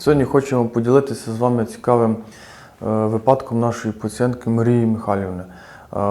Сьогодні хочемо поділитися з вами цікавим е, випадком нашої пацієнтки Марії Михайлівни. Е,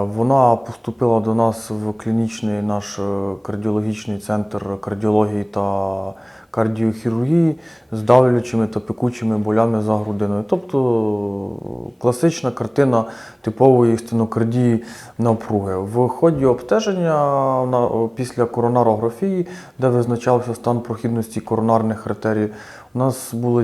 Вона поступила до нас в клінічний наш е, кардіологічний центр кардіології та кардіохірургії з давлячими та пекучими болями за грудиною. Тобто класична картина типової стенокардії напруги. В ході обстеження після коронарографії, де визначався стан прохідності коронарних артерій, у нас були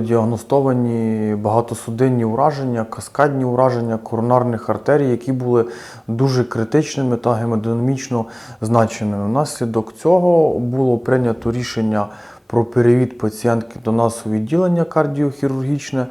діагностовані багатосудинні ураження, каскадні ураження коронарних артерій, які були дуже критичними та гемодинамічно значеними. Внаслідок цього було прийнято рішення про перевід пацієнтки до нас у відділення кардіохірургічне.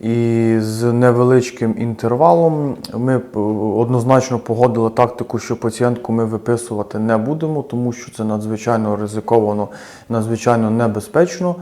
І з невеличким інтервалом ми е, однозначно погодили тактику, що пацієнтку ми виписувати не будемо, тому що це надзвичайно ризиковано, надзвичайно небезпечно.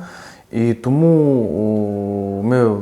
І тому ми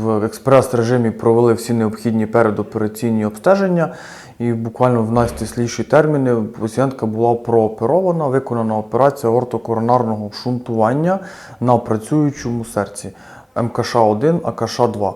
в експрес-режимі провели всі необхідні передопераційні обстеження. І буквально в найстисліші терміни пацієнтка була прооперована, виконана операція ортокоронарного шунтування на працюючому серці МКШ-1, АКШ-2.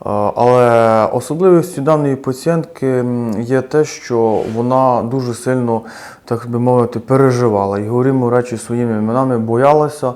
Е, Але особливістю даної пацієнтки є те, що вона дуже сильно, так би мовити, переживала і говоримо речі своїми іменами, боялася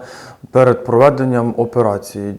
перед проведенням операції.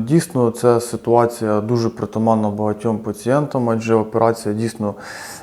Дійсно, ця ситуація дуже притаманна багатьом пацієнтам, адже операція дійсно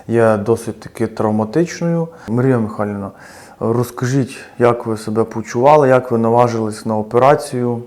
є досить таки травматичною. Марія Михайлівна, розкажіть, як ви себе почували, як ви наважились на операцію?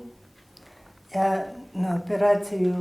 Я на операцію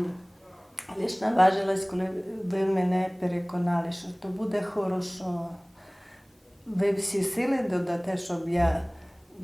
лише наважилась, коли ви мене переконали, що то буде хорошо. Ви всі сили додате, щоб я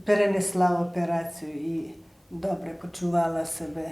перенесла операцію і добре почувала себе.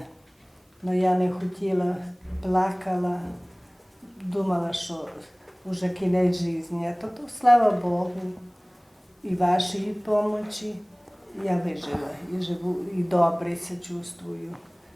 Ну я не хотіла, плакала, думала, що вже кінець життя. А то, то слава Богу і вашій помочі я вижила і живу і добре се чувствую.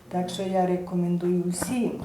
Так що я рекомендую всім,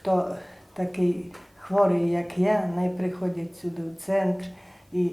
хто такий хворий, як я, най приходять сюди в центр і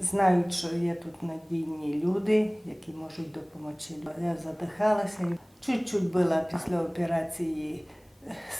знають, що є тут надійні люди, які можуть допомогти. Я задихалася чуть-чуть була після операції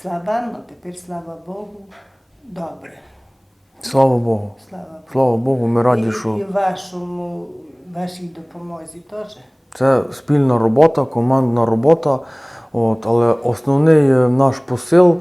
слаба, але тепер, слава Богу, добре. Слава Богу. Слава Богу. Слава Богу, ми раді, що і вашому, вашій допомозі теж. Це спільна робота, командна робота. От, але основний е, наш посил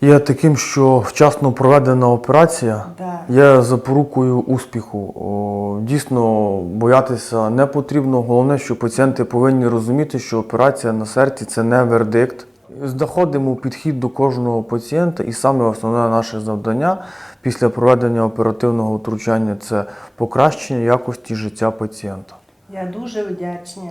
є таким, що вчасно проведена операція Да. є запорукою успіху. О, Дійсно, боятися не потрібно. Головне, що пацієнти повинні розуміти, що операція на серці це не вердикт. Знаходимо підхід до кожного пацієнта, і саме основне наше завдання після проведення оперативного втручання це покращення якості життя пацієнта. Я дуже вдячна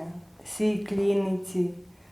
всій клініці,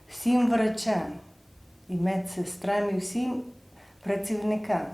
всім врачам і медсестрам, і всім працівникам,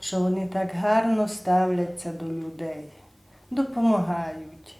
що вони так гарно ставляться до людей, допомагають,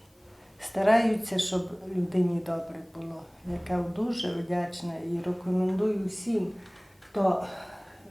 стараються, щоб людині добре було. Яка дуже вдячна і рекомендую всім, хто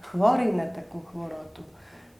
хворий на таку хвороту,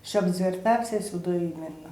щоб звертався сюди іменно.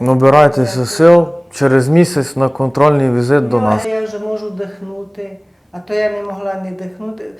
Набирайтеся сил через місяць на контрольний візит до Ну, нас. а Я вже можу дихнути, а то я не могла не дихнути.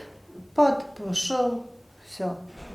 Пот пішов, все,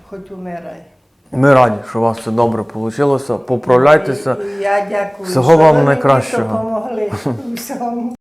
хоч умирай. Ми раді, що у вас все добре вийшло. Поправляйтеся. Я дякую, Всього що вам найкращого. допомогли всьому.